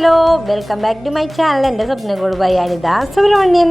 Hello welcome back to my channel എന്റെ സ്വപ്ന കുടുംബായി അനിത. സുബ്രഹ്മണ്യൻ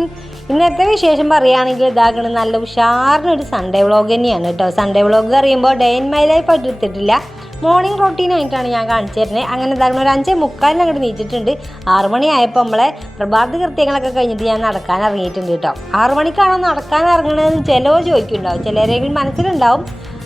ഇന്നത്തെ വിശേഷം പറയുകയാണെങ്കിൽ ഇതാകണം നല്ല ഉഷാറിനൊരു സൺഡേ വ്ളോഗ് തന്നെയാണ് കേട്ടോ. സൺഡേ വ്ളോഗ് അറിയുമ്പോൾ ഡേ ഇൻ മൈ ലൈഫ് എടുത്തിട്ടില്ല. മോർണിംഗ് റൊട്ടീൻ ആയിട്ടാണ് ഞാൻ കാണിച്ചു തരുന്നത്. അങ്ങനെ ഇതാകണം ഒരു അഞ്ചേ മുക്കാലിന് അങ്ങോട്ട് നീച്ചിട്ടുണ്ട്. ആറ് മണിയായപ്പോൾ നമ്മളെ പ്രഭാത കൃത്യങ്ങളൊക്കെ കഴിഞ്ഞിട്ട് ഞാൻ നടക്കാൻ ഇറങ്ങിയിട്ടുണ്ട് കേട്ടോ. ആറ് മണിക്കാണോ നടക്കാൻ ഇറങ്ങണതെന്ന് ചിലവോ ചോദിക്കുന്നുണ്ടാവും. ചിലരെങ്കിലും മനസ്സിലുണ്ടാവും.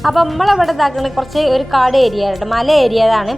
അപ്പോൾ നമ്മളവിടെ ഇതാക്കണ കുറച്ച് ഒരു കാട് ഏരിയ കേട്ടോ മല ഏരിയതാണ്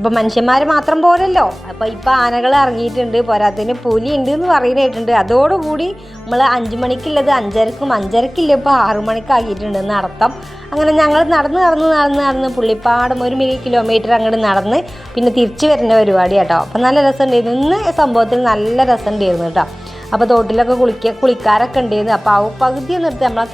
അപ്പം മനുഷ്യന്മാർ മാത്രം പോരല്ലോ. അപ്പം ഇപ്പം ആനകൾ ഇറങ്ങിയിട്ടുണ്ട് പോരാത്തതിന് പുലി ഉണ്ട് എന്ന് പറയുന്നതായിട്ടുണ്ട് അതോടുകൂടി നമ്മൾ അഞ്ച് മണിക്കുള്ളത് അഞ്ചരക്കും അഞ്ചരക്കില്ല ഇപ്പോൾ ആറു മണിക്കാക്കിയിട്ടുണ്ട് നടത്തം അങ്ങനെ ഞങ്ങൾ നടന്ന് നടന്ന് നടന്ന് നടന്ന് പുള്ളിപ്പാടം ഒരു മിനി കിലോമീറ്റർ അങ്ങോട്ട് നടന്ന് പിന്നെ തിരിച്ചു വരുന്ന പരിപാടി കേട്ടോ അപ്പം നല്ല രസമുണ്ടായിരുന്നു. ഇന്ന് സംഭവത്തിൽ നല്ല രസമുണ്ടായിരുന്നു കേട്ടോ. അപ്പോൾ തോട്ടിലൊക്കെ കുളിക്കുക കുളിക്കാരൊക്കെ ഉണ്ടായിരുന്നു. അപ്പോൾ ആ പകുതി നിർത്തി നമ്മളെ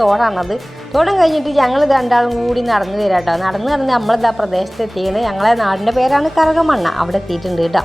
തോടാണത്. തോടം കഴിഞ്ഞിട്ട് ഞങ്ങൾ രണ്ടാളും കൂടി നടന്നു വരാം കേട്ടോ നടന്ന് നടന്ന് നമ്മളിതാ പ്രദേശത്ത് എത്തിയത് ഞങ്ങളെ നാടിന്റെ പേരാണ് കറകമണ്ണ അവിടെ എത്തിയിട്ടുണ്ട് കേട്ടോ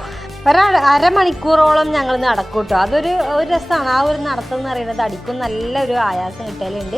ഒരാ അരമണിക്കൂറോളം ഞങ്ങൾ നടക്കും കേട്ടോ അതൊരു ഒരു രസമാണ് ആ ഒരു നടത്തം എന്ന് പറയുന്നത് അടിക്കും നല്ലൊരു ആയാസം കിട്ടലുണ്ട്.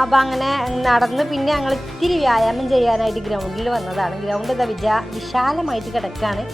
അപ്പം അങ്ങനെ നടന്ന് പിന്നെ ഞങ്ങൾ ഇത്തിരി വ്യായാമം ചെയ്യാനായിട്ട് ഗ്രൗണ്ടിൽ വന്നതാണ്. ഗ്രൗണ്ട് ഇതാ വിജാ വിശാലമായിട്ട് കിടക്കുകയാണ്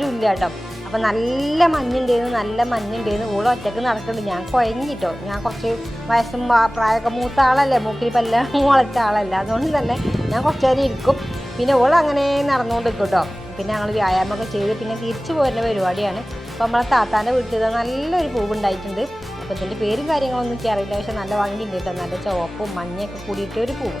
ഇല്ല കേട്ടോ അപ്പം നല്ല മഞ്ഞുണ്ടായിരുന്നു നല്ല മഞ്ഞുണ്ടായിരുന്നു ഓൾ ഒറ്റയ്ക്ക് നടക്കുന്നുണ്ട് ഞാൻ കുഴഞ്ഞിട്ടോ. ഞാൻ കുറച്ച് വയസ്സും പ്രാ- പ്രായമൊക്കെ മൂത്ത ആളല്ലേ മൂക്കിൽ പല്ല മുളച്ച ആളല്ല. അതുകൊണ്ട് തന്നെ ഞാൻ കുറച്ച് നേരം ഇരിക്കും. പിന്നെ ഓൾ അങ്ങനെ നടന്നുകൊണ്ട് നിൽക്കും കേട്ടോ പിന്നെ ഞങ്ങൾ വ്യായാമമൊക്കെ ചെയ്ത് പിന്നെ തിരിച്ചു പോരുന്ന പരിപാടിയാണ്. അപ്പോൾ നമ്മളെ താത്താന്റെ വീട്ടിൽ നല്ലൊരു പൂവുണ്ടായിട്ടുണ്ട്. അപ്പോൾ ഇതിന്റെ പേരും കാര്യങ്ങളൊന്നും എനിക്ക് അറിയില്ല. പക്ഷേ നല്ല ഭംഗിയുണ്ട് കേട്ടോ നല്ല ചുവപ്പും മഞ്ഞയൊക്കെ കൂടിയിട്ട് ഒരു പൂവ്.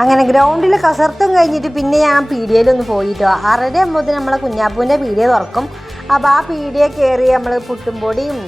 അങ്ങനെ ഗ്രൗണ്ടിൽ കസർത്തും കഴിഞ്ഞിട്ട് പിന്നെ ഞാൻ പീടിയയിലൊന്ന് പോയിട്ടോ ആറര നമ്മളെ കുഞ്ഞാപ്പൂവിന്റെ പീടിയ തുറക്കും. അപ്പോൾ ആ പീടിയ കയറി നമ്മൾ പുട്ടുംപൊടിയും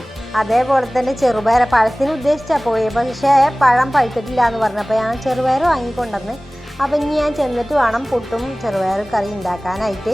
അതേപോലെ തന്നെ ചെറുപയർ പഴത്തിന് ഉദ്ദേശിച്ചാണ് പോയി. പക്ഷേ പഴം പഴുത്തിട്ടില്ല എന്ന് പറഞ്ഞപ്പോൾ ഞാൻ ചെറുപയർ വാങ്ങിക്കൊണ്ടുവന്ന് അപ്പം ഇനി ഞാൻ ചെന്നിട്ട് വേണം പുട്ടും ചെറുപയർ കറി ഉണ്ടാക്കാനായിട്ട്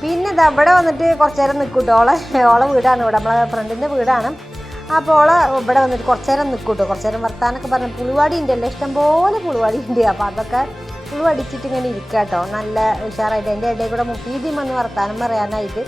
പിന്നെ ഇത് അവിടെ വന്നിട്ട് കുറച്ച് നേരം നിൽക്കൂട്ടോ ഓളെ ഓളെ വീടാണ് ഇവിടെ. നമ്മളെ ഫ്രണ്ടിന്റെ വീടാണ്. അപ്പോൾ ഓളെ ഇവിടെ വന്നിട്ട് കുറച്ച് നേരം നിൽക്കൂട്ടോ കുറച്ച് നേരം വർത്താനൊക്കെ പറഞ്ഞു. പുളിവാടി ഉണ്ടല്ലോ. ഇഷ്ടംപോലെ പുളിവാടി ഉണ്ട്. അപ്പോൾ അതൊക്കെ പുളു അടിച്ചിട്ട് ഇങ്ങനെ ഇരിക്കുക കേട്ടോ നല്ല ഉഷാറായിട്ട്. എന്റെ ഇടയിൽ കൂടെ മുപ്പീദ്യം വന്ന് വർത്താനം പറയാനായിട്ട്.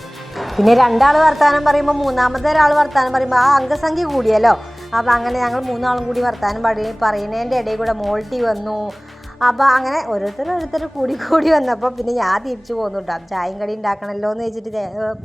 പിന്നെ രണ്ടാൾ വർത്താനം പറയുമ്പോൾ മൂന്നാമത്തെ ഒരാൾ വർത്താനം പറയുമ്പോൾ ആ അംഗസംഖ്യ കൂടിയല്ലോ. അപ്പോൾ അങ്ങനെ ഞങ്ങൾ മൂന്നാളും കൂടി വർത്താനം പാടി പറയുന്നതിന്റെ ഇടയിൽ കൂടെ മോൾട്ടി വന്നു. അപ്പോൾ അങ്ങനെ ഓരോരുത്തർ ഓരോരുത്തർ കൂടി കൂടി വന്നപ്പോൾ പിന്നെ ഞാൻ തിരിച്ചു പോകുന്നു കേട്ടോ ചായയും കടി ഉണ്ടാക്കണമല്ലോ എന്ന് വെച്ചിട്ട്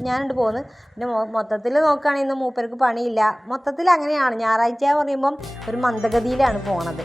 ഞാനുണ്ട് പോകുന്നു പിന്നെ. മൊത്തത്തിൽ നോക്കുകയാണെങ്കിൽ ഇന്ന് മൂപ്പർക്ക് പണിയില്ല. മൊത്തത്തിൽ അങ്ങനെയാണ്. ഞായറാഴ്ച പറയുമ്പം ഒരു മന്ദഗതിയിലാണ് പോണത്.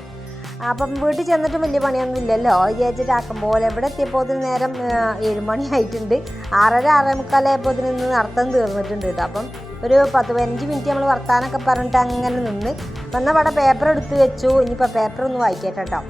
അപ്പം വീട്ടിൽ ചെന്നിട്ട് വലിയ പണിയൊന്നും ഇല്ലല്ലോ. വിചാരിച്ചിട്ട് ആക്കും പോലെ ഇവിടെ എത്തിയപ്പോൾ നേരം ഏഴുമണി ഏഴ് മണി ആയിട്ടുണ്ട്. ആറര ആറേ മുക്കാലായപ്പോൾ ഇന്ന് നടത്തം തീർന്നിട്ടുണ്ട് കേട്ടോ. അപ്പം ഒരു പത്ത് പതിനഞ്ച് മിനിറ്റ് നമ്മൾ വർത്താനൊക്കെ പറഞ്ഞിട്ട് അങ്ങനെ നിന്ന്. വന്നവിടെ പേപ്പർ എടുത്ത് വെച്ചു. ഇനിയിപ്പോൾ പേപ്പർ ഒന്ന് വായിക്കട്ടെ കേട്ടോ.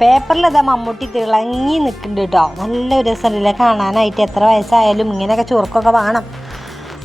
പേപ്പറിൽ മമ്മൂട്ടി തിളങ്ങി നിൽക്കുന്നുണ്ട് കേട്ടോ. നല്ലൊരു രസമല്ലേ കാണാനായിട്ട്. എത്ര വയസ്സായാലും ഇങ്ങനെയൊക്കെ ചുറുക്കൊക്കെ വേണം.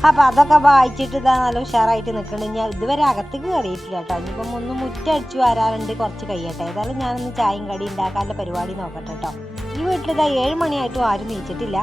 അപ്പോൾ അതൊക്കെ വായിച്ചിട്ട് ഇതാ നല്ല ഉഷാറായിട്ട് നിൽക്കുന്നുണ്ട് ഞാൻ ഇതുവരെ അകത്തേക്ക് കയറിയിട്ടില്ല കേട്ടോ. ഇനിയിപ്പം ഒന്ന് മുറ്റടിച്ച് വരാറുണ്ട് കുറച്ച് കഴിയട്ടെ. ഏതായാലും ഞാനൊന്ന് ചായയും കടി ഉണ്ടാക്കാനുള്ള പരിപാടി നോക്കട്ടെ കേട്ടോ. ഈ വീട്ടിലിതാ ഏഴ് മണിയായിട്ടും ആരും നീച്ചിട്ടില്ല.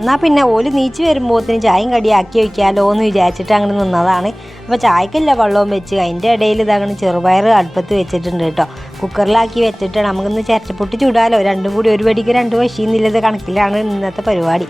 എന്നാൽ പിന്നെ ഓൽ നീച്ച് വരുമ്പോഴത്തേന് ചായയും കടി ആക്കി വയ്ക്കാമല്ലോ എന്ന് വിചാരിച്ചിട്ട് അങ്ങനെ നിന്നതാണ്. അപ്പോൾ ചായക്കല്ല വെള്ളവും വെച്ച് അതിന്റെ ഇടയിൽ ഇതങ്ങനെ ചെറുപയർ അടുപ്പത്ത് വെച്ചിട്ടുണ്ട് കേട്ടോ. കുക്കറിലാക്കി വെച്ചിട്ട് നമുക്കൊന്ന് ചിരട്ടപ്പൊട്ടി ചൂടാലോ. രണ്ടും കൂടി ഒരു വടിക്ക് രണ്ട് വശീന്നില്ലത് കണക്കിലാണ് ഇന്നത്തെ പരിപാടി.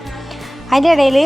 അതിന്റെ ഇടയിൽ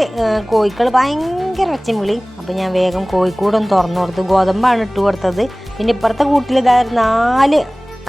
കോഴിക്കൾ ഭയങ്കര ഒച്ചയും വിളി അപ്പോൾ ഞാൻ വേഗം കോഴിക്കൂടൊന്ന് തുറന്നു കൊടുത്തു. ഗോതമ്പാണ് ഇട്ട് കൊടുത്തത്. പിന്നെ ഇപ്പുറത്തെ കൂട്ടിൽ ഇതാ നാല്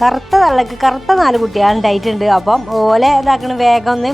കറുത്ത തള്ളക്ക് കറുത്ത നാല് കുട്ടികളുണ്ടായിട്ടുണ്ട് അപ്പം ഓലെ ഇതാക്കണ വേഗം ഒന്ന്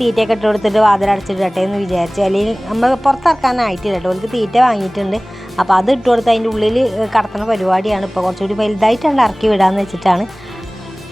തീറ്റയൊക്കെ ഇട്ട് കൊടുത്തിട്ട് വാതിലടച്ചിടട്ടെ എന്ന് വിചാരിച്ചു. അല്ലെങ്കിൽ നമ്മൾ പുറത്തിറക്കാനായിട്ടില്ല കേട്ടോ. ഓൾക്ക് തീറ്റ വാങ്ങിയിട്ടുണ്ട്. അപ്പോൾ അത് ഇട്ട് കൊടുത്ത് അതിന്റെ ഉള്ളിൽ കടത്തുന്ന പരിപാടിയാണ്. ഇപ്പോൾ കുറച്ചുകൂടി വലുതായിട്ടാണ് ഇറക്കി വിടാമെന്ന് വെച്ചിട്ടാണ്.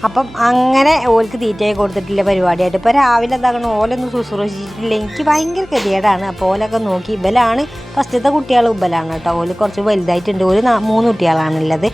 അപ്പം അങ്ങനെ ഓൽക്ക് തീറ്റയൊക്കെ കൊടുത്തിട്ടില്ല പരിപാടിയായിട്ട്. ഇപ്പോൾ രാവിലെ എന്താകണം ഓലൊന്നും ശുശ്രൂഷിച്ചിട്ടില്ല. എനിക്ക് ഭയങ്കര ഗതികേടാണ്. അപ്പോൾ ഓലൊക്കെ നോക്കി. ഇബലാണ്. ഫസ്റ്റത്തെ കുട്ടികൾ ഇബലാണ് കേട്ടോ. ഓൽ കുറച്ച് വലുതായിട്ടുണ്ട്. ഒരു മൂന്ന് കുട്ടികളാണുള്ളത്.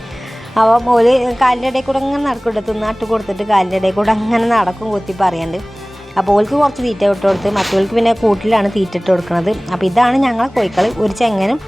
അപ്പം ഓൽ കാലിന്റെ ഇടയിൽ കൂടെ അങ്ങനെ നടക്കും തിന്നാട്ട് കൊടുത്തിട്ട് കാലിന്റെ ഇടയിൽ കൂടെ അങ്ങനെ നടക്കും കൊത്തി പറയാണ്ട്. അപ്പോൾ ഓൾക്ക് കുറച്ച് തീറ്റ ഇട്ട് കൊടുത്ത് മറ്റോൾക്ക് പിന്നെ കൂട്ടിലാണ് തീറ്റ ഇട്ട് കൊടുക്കുന്നത് അപ്പോൾ ഇതാണ് ഞങ്ങളെ കോഴിക്കൾ ഒരു ചെങ്ങനും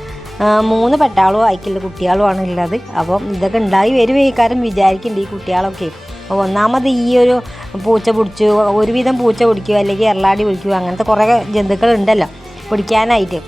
മൂന്ന് പെട്ടാളും അയക്കുള്ള കുട്ടികളുമാണ് ഉള്ളത്. അപ്പം ഇതൊക്കെ ഉണ്ടായി വരുവേക്കാരം വിചാരിക്കുന്നുണ്ട് ഈ കുട്ടികളൊക്കെ. ഒന്നാമത് ഈ ഒരു പൂച്ച പിടിച്ചു ഒരുവിധം പൂച്ച പിടിക്കുക അല്ലെങ്കിൽ എറളാടി പിടിക്കുക അങ്ങനത്തെ കുറേ ജന്തുക്കൾ ഉണ്ടല്ലോ പിടിക്കാനായിട്ട്.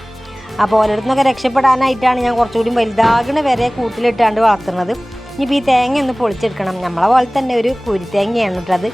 അപ്പോൾ ഓരോരുത്തരൊക്കെ രക്ഷപ്പെടാനായിട്ടാണ് ഞാൻ കുറച്ചുകൂടി വലുതാകണ വരെ കൂട്ടിലിട്ടാണ്ട് വളർത്തുന്നത്. ഇനിയിപ്പോൾ ഈ തേങ്ങ ഒന്ന് പൊളിച്ചെടുക്കണം. നമ്മളെ പോലെ തന്നെ ഒരു കുരുത്തേങ്ങയാണ് കേട്ടോ അത്.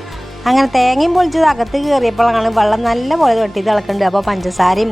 അങ്ങനെ തേങ്ങയും പൊളിച്ചത് അകത്ത് കയറിയപ്പോഴാണ് വെള്ളം നല്ല പോലെ തൊട്ടി തിളക്കുന്നുണ്ട് അപ്പോൾ പഞ്ചസാരയും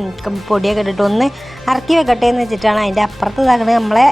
പൊടിയൊക്കെ ഇട്ടിട്ട് ഒന്ന് ഇറക്കി വെക്കട്ടെ എന്ന് വെച്ചിട്ടാണ് അതിന്റെ അപ്പുറത്ത് ഇതാക്കണത് നമ്മളെ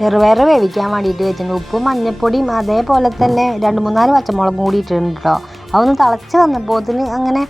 ചെറുപയർ വേവിക്കാൻ വേണ്ടിയിട്ട് വെച്ചിട്ടുണ്ട്. ഉപ്പും മഞ്ഞപ്പൊടിയും അതേപോലെ തന്നെ രണ്ട് മൂന്നാൽ പച്ചമുളകും കൂടി ഇട്ടിട്ടുണ്ട് കേട്ടോ അതൊന്ന് തിളച്ച് വന്നപ്പോത്തിന് അങ്ങനെ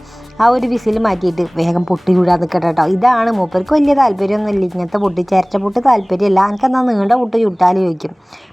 ആ ഒരു വിസിൽ മാറ്റിയിട്ട് വേഗം പൊട്ടി ചൂടാൻ നിൽക്കട്ടെ കേട്ടോ ഇതാണ് മൂപ്പർക്ക് വലിയ താല്പര്യമൊന്നുമില്ല. ഇങ്ങനത്തെ പൊട്ടി ചേർച്ച പൊട്ടി താല്പര്യമില്ല. എനിക്കെന്നാൽ നീണ്ട പൊട്ട് ചുട്ടാൽ ചോദിക്കും.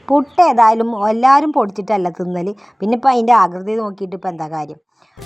പൊട്ട് ഏതായാലും എല്ലാവരും പൊടിച്ചിട്ടല്ല തിന്നൽ പിന്നെ ഇപ്പം അതിന്റെ ആകൃതി നോക്കിയിട്ട് ഇപ്പം എന്താ കാര്യം?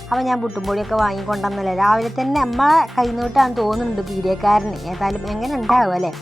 അപ്പോൾ ഞാൻ പുട്ടുംപൊടിയൊക്കെ വാങ്ങിക്കൊണ്ടെന്നല്ലേ രാവിലെ തന്നെ നമ്മളെ കൈനീട്ടാന്ന് തോന്നുന്നുണ്ട് പീഡിയക്കാരന് ഏതായാലും എങ്ങനെ ഉണ്ടാവും അല്ലേ?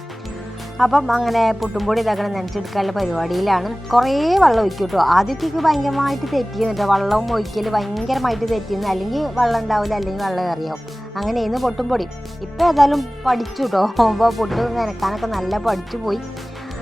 അപ്പം അങ്ങനെ പുട്ടുംപൊടി ഇതാക്കണം നനച്ചെടുക്കാനുള്ള പരിപാടിയിലാണ്. കുറേ വെള്ളം ഒഴിക്കും കേട്ടോ. ആദ്യമൊക്കെ ഭയങ്കരമായിട്ട് തെറ്റിയിരുന്നു കേട്ടോ വെള്ളവും ഒഴിക്കൽ ഭയങ്കരമായിട്ട് തെറ്റിയെന്ന് അല്ലെങ്കിൽ വെള്ളം ഉണ്ടാവില്ല അല്ലെങ്കിൽ വെള്ളം കയറിയാവും. അങ്ങനെയായിരുന്നു പൊട്ടുംപൊടി ഇപ്പോൾ ഏതായാലും പഠിച്ചു കേട്ടോ. അപ്പോൾ പൊട്ട് നനക്കാനൊക്കെ നല്ല പഠിച്ചു പോയി.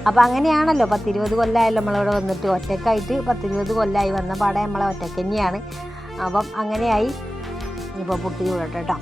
അപ്പോൾ അങ്ങനെയാണല്ലോ പത്തിരുപത് കൊല്ലമായല്ലോ നമ്മളിവിടെ വന്നിട്ട്. ഒറ്റക്കായിട്ട് പത്തിരുപത് കൊല്ലമായി വന്ന പാടെ നമ്മളെ ഒറ്റയ്ക്ക് തന്നെയാണ്. അപ്പം അങ്ങനെയായി. ഇപ്പോൾ പുട്ടി ചൂടട്ടെ കേട്ടോ.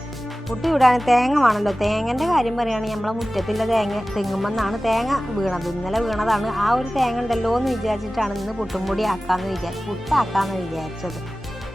പുട്ടി വിടാൻ തേങ്ങ വേണമല്ലോ. തേങ്ങന്റെ കാര്യം പറയുകയാണെങ്കിൽ നമ്മളെ മുറ്റത്തിലെ തേങ്ങ തെങ്ങുമെന്നാണ് തേങ്ങ വീണത്. ഇന്നലെ വീണതാണ്. ആ ഒരു തേങ്ങ ഉണ്ടല്ലോ എന്ന് വിചാരിച്ചിട്ടാണ് ഇന്ന് പുട്ടുംപൊടി ആക്കാമെന്ന് വിചാരിച്ചു പുട്ടാക്കാമെന്ന് വിചാരിച്ചത്.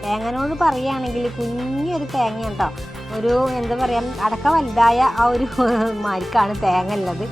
തേങ്ങനോട് പറയുകയാണെങ്കിൽ കുഞ്ഞൊരു തേങ്ങ കേട്ടോ. ഒരു എന്താ പറയുക അടക്ക വലുതായ ആ ഒരു മാരിക്കാണ് തേങ്ങ ഉള്ളത്.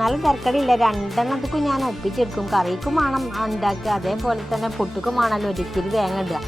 നല്ല തിരക്കടിയില്ല. രണ്ടെണ്ണത്തിക്കും ഞാൻ ഒപ്പിച്ചെടുക്കും. കറിക്കും വേണം ഉണ്ടാക്കുക. അതേപോലെ തന്നെ പുട്ടുക്കും വേണമല്ലോ ഒരിത്തിരി തേങ്ങ ഇടുക.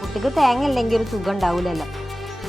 പുട്ടിക്ക് തേങ്ങ ഇല്ലെങ്കിൽ ഒരു സുഖം ഉണ്ടാവില്ലല്ലോ.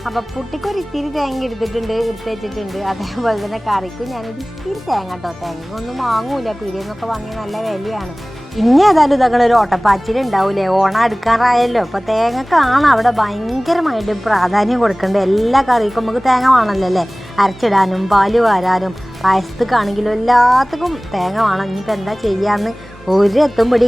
അപ്പം പുട്ടിക്ക് ഒരു ഇത്തിരി തേങ്ങ എടുത്തിട്ടുണ്ട് എടുത്ത് വെച്ചിട്ടുണ്ട്. അതേപോലെ തന്നെ കറിക്കും ഞാനൊരു ഇത്തിരി തേങ്ങ കേട്ടോ തേങ്ങ ഒന്നും വാങ്ങൂല പിരിയെന്നൊക്കെ വാങ്ങിയ നല്ല വിലയാണ്. ഇനി ഏതായാലും ഇതൊക്കെ ഒരു ഓട്ടപ്പാച്ചിൽ ഉണ്ടാവൂലേ? ഓണം അടുക്കാറായല്ലോ. അപ്പോൾ തേങ്ങക്കാണ് അവിടെ ഭയങ്കരമായിട്ട് പ്രാധാന്യം കൊടുക്കേണ്ടത്. എല്ലാ കറിക്കും നമുക്ക് തേങ്ങ വേണമല്ലോ അല്ലേ? അരച്ചിടാനും പാൽ വാരാനും പായസത്തേക്കാണെങ്കിലും എല്ലാത്തിനും തേങ്ങ വേണം. ഇനിയിപ്പോൾ എന്താ ചെയ്യാന്ന് ഒരു എത്തും പിടി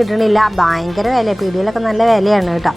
കിട്ടണില്ല. ഭയങ്കര വില പീടിയിലൊക്കെ നല്ല വിലയാണ് കേട്ടോ.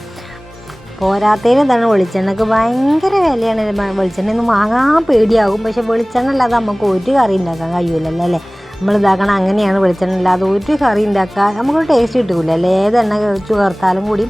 പോരാത്തതിന് എന്താണ് വെളിച്ചെണ്ണക്ക് ഭയങ്കര വിലയാണ്. വെളിച്ചെണ്ണ ഒന്നും വാങ്ങാൻ പേടിയാകും. പക്ഷെ വെളിച്ചെണ്ണ അല്ലാതെ നമുക്ക് ഒരു കറി ഉണ്ടാക്കാൻ കഴിയൂലല്ലോ അല്ലേ? നമ്മൾ ഇതാക്കണം അങ്ങനെയാണ് വെളിച്ചെണ്ണ ഇല്ലാതെ ഒരു കറി ഉണ്ടാക്കാൻ നമുക്കൊരു ടേസ്റ്റ് കിട്ടില്ല അല്ലേ ഏതെണ്ണ ചേർത്താലും കൂടി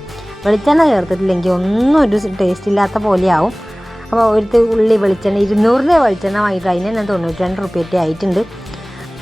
വെളിച്ചെണ്ണ ചേർത്തിട്ടില്ലെങ്കിൽ ഒന്നും ഒരു ടേസ്റ്റ് ഇല്ലാത്ത പോലെയാവും. അപ്പോൾ ഒരു ഉള്ളി വെളിച്ചെണ്ണ ഇരുന്നൂറിന്റെ വെളിച്ചെണ്ണ വാങ്ങിയിട്ട് അതിന് തന്നെ തൊണ്ണൂറ്റി രണ്ട് റുപ്യറ്റേ ആയിട്ടുണ്ട്.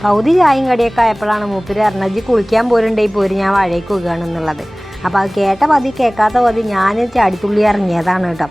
പകുതി ചായയും കടിയൊക്കെ ആയപ്പോഴാണ് മൂപ്പര് അറിഞ്ഞത് കുളിക്കാൻ പോരുണ്ടെങ്കിൽ പോര് ഞാൻ വാഴയ്ക്ക് പോകുകയാണെന്നുള്ളത് അപ്പോൾ അത് കേട്ട പതി കേൾക്കാത്ത പതി ഞാൻ ചാടിത്തുള്ളി ഇറങ്ങിയതാണ് കേട്ടോ.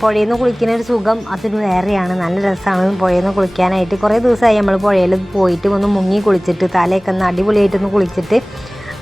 പുഴയിൽ നിന്ന് കുളിക്കുന്ന ഒരു സുഖം അതൊരു വേറെയാണ്. നല്ല രസമാണ് പുഴയിൽ നിന്ന് കുളിക്കാനായിട്ട്. കുറേ ദിവസമായി നമ്മൾ പുഴയിൽ പോയിട്ട് ഒന്ന് മുങ്ങി കുളിച്ചിട്ട് തലയൊക്കെ ഒന്ന് അടിപൊളിയായിട്ടൊന്ന് കുളിച്ചിട്ട്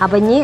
അപ്പം ഇനി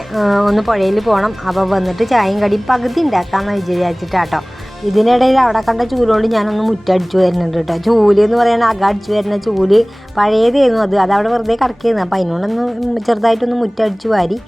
ഒന്ന് പുഴയിൽ പോകണം അപ്പോൾ വന്നിട്ട് ചായയും കടിയും പകുതി ഉണ്ടാക്കാമെന്ന് വിചാരിച്ചിട്ടാട്ടോ ഇതിനിടയിൽ അവിടെ കണ്ട ചൂലുകൊണ്ട് ഞാനൊന്ന് മുറ്റടിച്ചു വരുന്നുണ്ട് കേട്ടോ. ചൂൽ എന്ന് പറയുന്ന അക അടിച്ചു വരുന്ന ചൂൽ പഴയതായിരുന്നു അത്. അവിടെ വെറുതെ കിടക്കുകയായിരുന്നു അപ്പോൾ അതിനോടൊന്ന് ചെറുതായിട്ടൊന്ന് മുറ്റടിച്ചു വാരി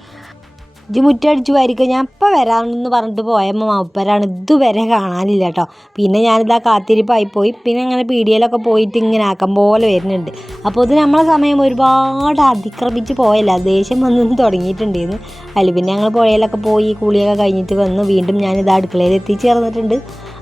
ഇജ്ജ് മുറ്റടിച്ച് വാരിക്കുക ഞാൻ ഇപ്പം വരാമെന്ന് പറഞ്ഞിട്ട് പോയമ്മ മാപ്പരാണ് ഇതുവരെ കാണാനില്ല കേട്ടോ പിന്നെ ഞാനിതാ കാത്തിരിപ്പായി പോയി. പിന്നെ അങ്ങനെ എല്ലൊക്കെ പോയിട്ട് ഇങ്ങനെ ആക്കം പോലെ വരുന്നുണ്ട്. അപ്പോൾ ഇത് നമ്മളെ സമയം ഒരുപാട് അതിക്രമിച്ച് പോയല്ല. ദേഷ്യം വന്നു തുടങ്ങിയിട്ടുണ്ടായിരുന്നു അതിൽ പിന്നെ ഞങ്ങൾ പുഴയിലൊക്കെ പോയി കുളിയൊക്കെ കഴിഞ്ഞിട്ട് വന്ന്. വീണ്ടും ഞാനിത് അടുക്കളയിൽ എത്തിച്ചേർന്നിട്ടുണ്ട്.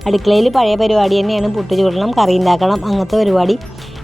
അടുക്കളയിൽ പഴയ പരിപാടി തന്നെയാണ്. പുട്ട് ചൂടണം കറി ഉണ്ടാക്കണം അങ്ങനത്തെ പരിപാടി.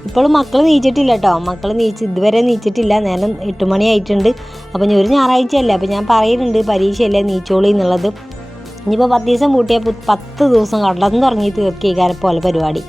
ഇപ്പോഴും മക്കൾ നീച്ചിട്ടില്ല കേട്ടോ മക്കൾ നീച്ച് ഇതുവരെ നീച്ചിട്ടില്ല. നേരം എട്ട് മണിയായിട്ടുണ്ട് അപ്പോൾ ഞാൻ ഒരു ഞായറാഴ്ചയല്ലേ. അപ്പോൾ ഞാൻ പറയുന്നുണ്ട് പരീക്ഷയല്ലേ നീച്ചോളി എന്നുള്ളത്. ഇനിയിപ്പോൾ പത്ത് ദിവസം കൂട്ടിയാൽ പത്ത് ദിവസം കടന്നു തുടങ്ങി തീർക്കിക്കാരെ പോലെ പരിപാടി.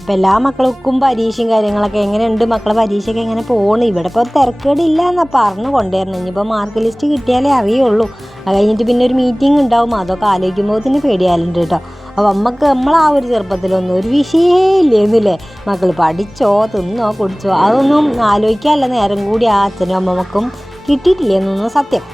അപ്പോൾ എല്ലാ മക്കൾക്കും പരീക്ഷയും കാര്യങ്ങളൊക്കെ എങ്ങനെയുണ്ട്? മക്കളെ പരീക്ഷയൊക്കെ എങ്ങനെ പോകണം ഇവിടെ ഇപ്പോൾ തിരക്കേടില്ല എന്നാണ് പറഞ്ഞു കൊണ്ടുവരണം ഇനിയിപ്പോൾ മാർക്ക് ലിസ്റ്റ് കിട്ടിയാലേ അറിയുള്ളൂ. അത് കഴിഞ്ഞിട്ട് പിന്നെ ഒരു മീറ്റിംഗ് ഉണ്ടാവും. അതൊക്കെ ആലോചിക്കുമ്പോൾ തന്നെ പേടിയാലുണ്ട് കേട്ടോ അപ്പോൾ നമുക്ക് നമ്മൾ ആ ഒരു ചെറുപ്പത്തിലൊന്നും ഒരു വിഷയമേ ഇല്ലെന്നില്ലേ മക്കൾ പഠിച്ചോ തിന്നോ കുടിച്ചോ അതൊന്നും ആലോചിക്കാനുള്ള നേരം കൂടി ആ അച്ഛനും അമ്മമ്മക്കും കിട്ടിയിട്ടില്ലെന്നൊന്നും സത്യം.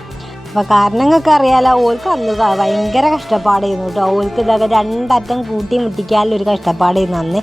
അപ്പം കാരണങ്ങൾക്ക് അറിയാലോ ഓൾക്ക് അന്ന് ഭയങ്കര കഷ്ടപ്പാടായിരുന്നു കേട്ടോ ഓൾക്ക് ഇതൊക്കെ രണ്ടറ്റം കൂട്ടി മുട്ടിക്കാനുള്ള ഒരു കഷ്ടപ്പാടായിരുന്നു അന്ന്.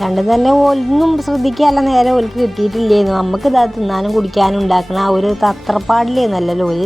രണ്ടും തന്നെ ഒന്നും ശ്രദ്ധിക്കാനല്ല നേരം ഓൽക്ക് കിട്ടിയിട്ടില്ലായിരുന്നു നമുക്ക് ഇതാ തിന്നാനും കുടിക്കാനും ഉണ്ടാക്കണ ആ ഒരു തത്രപ്പാടിലേന്നല്ലല്ലോ ഓൽ.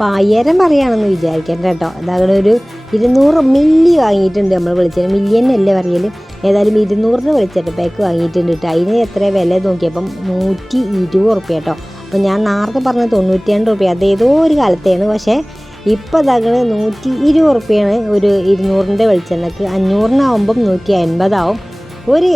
പായ്യാരം പറയുകയാണെന്ന് വിചാരിക്കണ്ട കേട്ടോ അതങ്ങനെ ഒരു ഇരുന്നൂറ് മില്ലി വാങ്ങിയിട്ടുണ്ട് നമ്മൾ വിളിച്ചത്. മില്യൻ അല്ലേ പറയൽ ഏതായാലും ഇരുന്നൂറിന് വെളിച്ചെണ്ണ പാക്ക് വാങ്ങിയിട്ടുണ്ട് കേട്ടോ അതിന് എത്ര വില നോക്കിയപ്പം നൂറ്റി ഇരുപത് റുപ്യ കേട്ടോ അപ്പം ഞാൻ നേരത്തെ പറഞ്ഞ തൊണ്ണൂറ്റി രണ്ട് റുപ്യ അത് ഏതോ ഒരു കാലത്തെയാണ് പക്ഷേ ഇപ്പോൾ ഇതാകണ നൂറ്റി ഇരുപത് റുപ്യാണ് ഒരു ഇരുന്നൂറിന്റെ വെളിച്ചെണ്ണക്ക്. അഞ്ഞൂറിനാവുമ്പം നൂറ്റി അൻപതാവും. ഒരു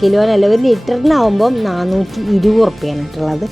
കിലോനല്ല ഒരു ലിറ്ററിനാവുമ്പം നാനൂറ്റി ഇരുപത് റുപ്യാണ് കേട്ടുള്ളത്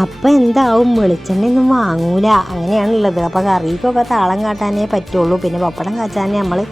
അപ്പം എന്താവും? വെളിച്ചെണ്ണയൊന്നും വാങ്ങൂല. അങ്ങനെയാണുള്ളത്. അപ്പോൾ കറിക്കൊക്കെ താളം കാട്ടാനേ പറ്റുള്ളൂ. പിന്നെ പപ്പടം കാച്ചാനേ നമ്മൾ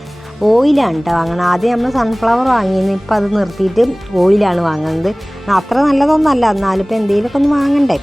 ഓയിലാണ് കേട്ടോ വാങ്ങണം ആദ്യം നമ്മൾ സൺഫ്ലവർ വാങ്ങിയിരുന്നു. ഇപ്പം അത് നിർത്തിയിട്ട് ഓയിലാണ് വാങ്ങുന്നത് അത്ര നല്ലതൊന്നല്ല. എന്നാലും ഇപ്പം എന്തെങ്കിലുമൊക്കെ ഒന്ന് വാങ്ങണ്ടേ.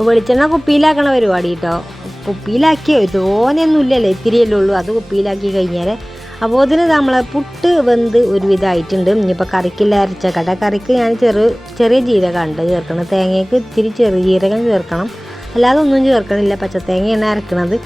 വെളിച്ചെണ്ണ കുപ്പിയിലാക്കണ പരിപാടി കേട്ടോ കുപ്പിയിലാക്കിയോ? തോനെയൊന്നുമില്ലല്ലോ ഇത്തിരിയല്ലേ ഉള്ളൂ. അത് കുപ്പിയിലാക്കി കഴിഞ്ഞാൽ അപ്പോൾ അതിന് നമ്മൾ പുട്ട് വെന്ത് ഒരുവിധമായിട്ടുണ്ട് ഇനിയിപ്പോൾ കറിക്കില്ല അരച്ച കട. കറിക്ക് ഞാൻ ചെറു ചെറിയ ജീരകമുണ്ട് ചേർക്കണം തേങ്ങയ്ക്ക് ഇത്തിരി ചെറിയ ജീരകം ചേർക്കണം. അല്ലാതെ ഒന്നും ചേർക്കണില്ല. പച്ചത്തേങ്ങയാണ് അരക്കണത്.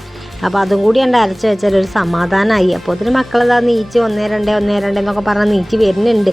അപ്പോൾ അതും കൂടി ഉണ്ട് അരച്ച് വെച്ചാൽ ഒരു സമാധാനമായി അപ്പോൾ അതിന് മക്കളതാ നീച്ച് ഒന്നേ രണ്ടേ ഒന്നേ രണ്ടേ എന്നൊക്കെ പറഞ്ഞ് നീച്ച് വരുന്നുണ്ട്.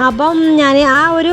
അപ്പം ഞാൻ ആ ഒരു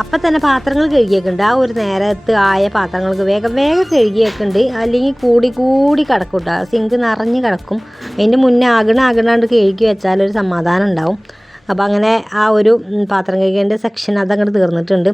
അപ്പം തന്നെ പാത്രങ്ങൾ കഴുകിയേക്കുണ്ട് ആ ഒരു നേരത്ത് ആയ പാത്രങ്ങൾക്ക് വേഗം വേഗം കഴുകിയേക്കുണ്ട് അല്ലെങ്കിൽ കൂടി കൂടി കിടക്കും കേട്ടോ സിങ്ക് നിറഞ്ഞ് കിടക്കും. അതിന്റെ മുന്നേ ആകണ ആകണാണ്ട് കഴുകി വെച്ചാൽ ഒരു സമാധാനം ഉണ്ടാവും. അപ്പോൾ അങ്ങനെ ആ ഒരു പാത്രം കഴുകേണ്ട സെക്ഷൻ അതങ്ങോട്ട് തീർന്നിട്ടുണ്ട്.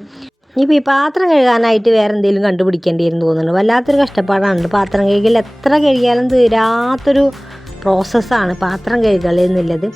ഇനിയിപ്പോൾ ഈ പാത്രം കഴുകാനായിട്ട് വേറെ എന്തെങ്കിലും കണ്ടുപിടിക്കേണ്ടിയിരുന്നു തോന്നുന്നുണ്ട് വല്ലാത്തൊരു കഷ്ടപ്പാടാണ് പാത്രം കഴുകൽ എത്ര കഴുകിയാലും തീരാത്തൊരു പ്രോസസ്സാണ് പാത്രം കഴുകൽ എന്നുള്ളത്.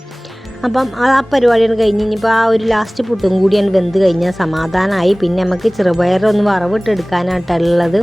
അപ്പം ആ പരിപാടിയാണ് കഴിഞ്ഞ്. ഇനിയിപ്പോൾ ആ ഒരു ലാസ്റ്റ് പുട്ടും കൂടിയാണ് വെന്ത് കഴിഞ്ഞാൽ സമാധാനമായി പിന്നെ നമുക്ക് ചെറുപയറൊന്ന് വറവിട്ടെടുക്കാനായിട്ടുള്ളത്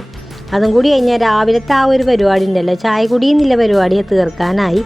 അതും കൂടി കഴിഞ്ഞാൽ രാവിലത്തെ ആ ഒരു പരിപാടി ഉണ്ടല്ലോ. ചായ കുടിയെന്നില്ല പരിപാടിയെ തീർക്കാനായി.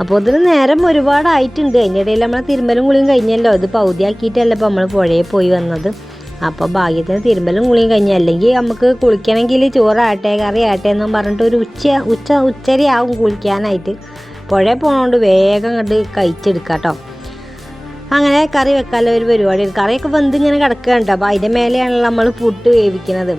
അപ്പോൾ അതിന് നേരം ഒരുപാടായിട്ടുണ്ട്. അതിന്റെ ഇടയിൽ നമ്മളെ തിരുമ്പലും കുളിയും കഴിഞ്ഞല്ലോ. അത് പൗതിയാക്കിയിട്ടല്ല ഇപ്പോൾ നമ്മൾ പുഴയിൽ പോയി വന്നത്. അപ്പോൾ ഭാഗ്യത്തിന് തിരുമ്പലും കുളിയും കഴിഞ്ഞ. അല്ലെങ്കിൽ നമുക്ക് കുളിക്കണമെങ്കിൽ ചോറാട്ടെ കറി ആട്ടെ എന്നും പറഞ്ഞിട്ട് ഒരു ഉച്ച ഉച്ച ഉച്ചരയാവും കുളിക്കാനായിട്ട്. പുഴയിൽ പോകണോണ്ട് വേഗം കണ്ട് കഴിച്ചെടുക്കാം കേട്ടോ അങ്ങനെ കറി വെക്കാനുള്ള ഒരു പരിപാടി. കറിയൊക്കെ വെന്ത് ഇങ്ങനെ കിടക്കുകയുണ്ട് അപ്പോൾ അതിന്റെ മേലെയാണല്ലോ നമ്മൾ പുട്ട് വേവിക്കുന്നത്.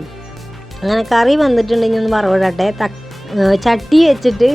അങ്ങനെ കറി വന്നിട്ടുണ്ടെങ്കിൽ ഒന്ന് വറവിടട്ടെ. തക് ചട്ടി വെച്ചിട്ട്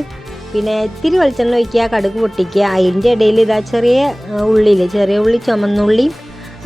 പിന്നെ ഇത്തിരി വെളിച്ചെണ്ണ ഒഴിക്കുക കടുക് പൊട്ടിക്കുക. അതിന്റെ ഇടയിൽ ഇതാ ചെറിയ ഉള്ളിയിൽ ചെറിയ ഉള്ളി ചുമന്നുള്ളിയും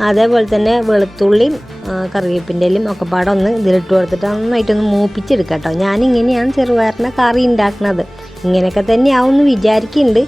അതേപോലെ തന്നെ വെളുത്തുള്ളിയും കറിവേപ്പിന്റെ ഇലയും ഒക്കെ പാടെ ഒന്ന് ഇതിലിട്ട് കൊടുത്തിട്ട് നന്നായിട്ടൊന്ന് മൂപ്പിച്ചെടുക്കാം കേട്ടോ. ഞാനിങ്ങനെയാണ് ചെറുപയറിന്റെ കറി ഉണ്ടാക്കുന്നത് ഇങ്ങനെയൊക്കെ തന്നെയാവും എന്ന് വിചാരിക്കുന്നുണ്ട്.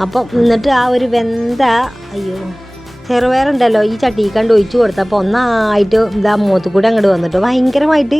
അപ്പം എന്നിട്ട് ആ ഒരു വെന്ത അയ്യോ ചെറുപയറുണ്ടല്ലോ ഈ ചട്ടി കണ്ട് ഒഴിച്ചു കൊടുത്തപ്പോൾ ഒന്നായിട്ട് ഇതാ മൂത്ത് കൂടെ അങ്ങോട്ട് വന്നിട്ട് ഭയങ്കരമായിട്ട്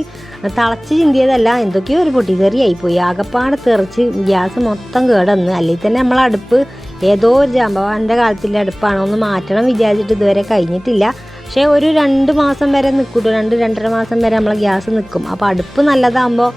തിളച്ച് ചിന്തിയതല്ല എന്തൊക്കെയോ ഒരു പൊട്ടിത്തെറിയായി പോയി ആകപ്പാടെ തെറിച്ച് ഗ്യാസ് മൊത്തം കേടന്ന്. അല്ലെങ്കിൽ തന്നെ നമ്മൾ അടുപ്പ് ഏതോ ഒരു ജാമ്പവാന്റെ കാലത്തിലെ അടുപ്പാണോ ഒന്ന് മാറ്റണം വിചാരിച്ചിട്ട് ഇതുവരെ കഴിഞ്ഞിട്ടില്ല. പക്ഷേ ഒരു രണ്ട് മാസം വരെ നിൽക്കൂട്ടോ രണ്ട് രണ്ടര മാസം വരെ നമ്മളെ ഗ്യാസ് നിൽക്കും അപ്പോൾ അടുപ്പ് നല്ലതാകുമ്പോൾ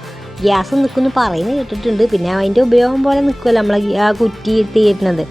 ഗ്യാസ് നിൽക്കുമെന്ന് പറയുന്നത് കേട്ടിട്ടുണ്ട്. പിന്നെ അതിന്റെ ഉപയോഗം പോലെ നിൽക്കുമല്ലോ നമ്മളെ ആ കുറ്റി തീരുന്നത്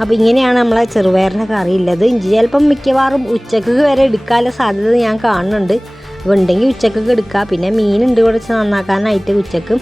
അപ്പോൾ ഇങ്ങനെയാണ് നമ്മളെ ചെറുപയറിന്റെ കറി ഉള്ളത്. ചിലപ്പം മിക്കവാറും ഉച്ചയ്ക്ക് വരെ എടുക്കാനുള്ള സാധ്യത ഞാൻ കാണുന്നുണ്ട്. അപ്പോൾ ഉണ്ടെങ്കിൽ ഉച്ചക്കൊക്കെ എടുക്കുക പിന്നെ മീനുണ്ട് കുറച്ച് നന്നാക്കാനായിട്ട് ഉച്ചയ്ക്ക്.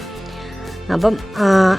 അപ്പം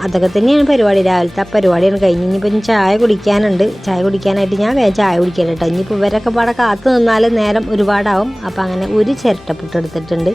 അതൊക്കെ തന്നെയാണ് പരിപാടി. രാവിലത്തെ ആ പരിപാടിയാണ് കഴിഞ്ഞ് ഇനിയിപ്പോൾ ഇനി ചായ കുടിക്കാനുണ്ട്. ചായ കുടിക്കാനായിട്ട് ഞാൻ വേഗം ചായ കുടിക്കാൻ കേട്ടോ. ഇനിയിപ്പോൾ ഇവരൊക്കെ പാടെ കാത്തു നിന്നാൽ നേരം ഒരുപാടാവും. അപ്പോൾ അങ്ങനെ ഒരു ചിരട്ടപ്പുട്ട് എടുത്തിട്ടുണ്ട്.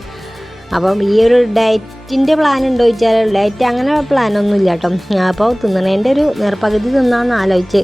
അപ്പം ഈ ഒരു ഡയറ്റിന്റെ പ്ലാൻ ഉണ്ടോ ചോദിച്ചാൽ ഡയറ്റ് അങ്ങനെ പ്ലാനൊന്നും ഇല്ല കേട്ടോ. അപ്പോൾ തിന്നണേന്റെ ഒരു നേർപ്പകുതി തിന്നാന്ന് ആലോചിച്ച്.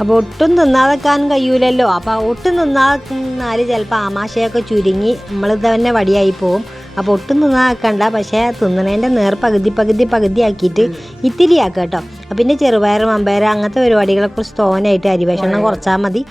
അപ്പോൾ ഒട്ടും തിന്നാതെക്കാൻ കഴിയൂലല്ലോ. അപ്പോൾ ഒട്ടും തിന്നാതെന്നാൽ ചിലപ്പോൾ ആമാശയൊക്കെ ചുരുങ്ങി നമ്മൾ തന്നെ വടിയായി പോവും. അപ്പോൾ ഒട്ടും തിന്നാക്കണ്ട പക്ഷേ തിന്നണേന്റെ നേർ പകുതി പകുതി പകുതി ആക്കിയിട്ട് ഇത്തിരി ആക്കുക കേട്ടോ. പിന്നെ ചെറുപയർ മമ്പയർ അങ്ങനത്തെ പരിപാടികളെ കുറിച്ച് തോനായിട്ട് അരിഭക്ഷണം കുറച്ചാൽ മതി.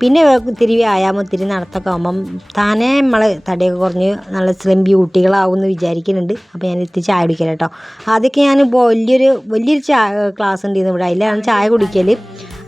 പിന്നെ ഇത്തിരി വ്യായാമം ഇത്തിരി നടത്തൊക്കെ ആകുമ്പം താനേ നമ്മൾ തടിയൊക്കെ കുറഞ്ഞ് നല്ല സ്ലിം ബ്യൂട്ടികളാവും എന്ന് വിചാരിക്കുന്നുണ്ട്. അപ്പോൾ ഞാൻ എത്തി ചായ കുടിക്കല കേട്ടോ ആദ്യമൊക്കെ ഞാൻ വലിയൊരു വലിയൊരു ചാ ക്ലാസ് ഉണ്ടായിരുന്നു ഇവിടെ. അതിലാണ് ചായ കുടിക്കൽ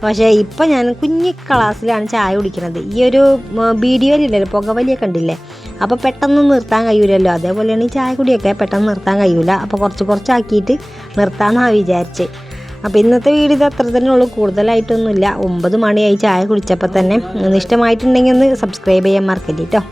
പക്ഷേ ഇപ്പം ഞാൻ കുഞ്ഞി ക്ലാസ്സിലാണ് ചായ കുടിക്കുന്നത് ഈ ഒരു വീഡിയോയിലില്ലല്ലോ പുകവലിയൊക്കെ ഉണ്ടില്ലേ? അപ്പോൾ പെട്ടെന്ന് നിർത്താൻ കഴിയൂലല്ലോ. അതേപോലെയാണ് ഈ ചായ കുടിയൊക്കെ പെട്ടെന്ന് നിർത്താൻ കഴിയൂല. അപ്പോൾ കുറച്ച് കുറച്ചാക്കിയിട്ട് നിർത്താമെന്നാണ് വിചാരിച്ച്. അപ്പോൾ ഇന്നത്തെ വീഡിയോ ഇത് അത്ര തന്നെ ഉള്ളൂ. കൂടുതലായിട്ടൊന്നുമില്ല. ഒമ്പത് മണിയായി ചായ കുടിച്ചപ്പോൾ തന്നെ. ഇഷ്ടമായിട്ടുണ്ടെങ്കിൽ ഒന്ന് സബ്സ്ക്രൈബ് ചെയ്യാൻ മറക്കല്ലേ കേട്ടോ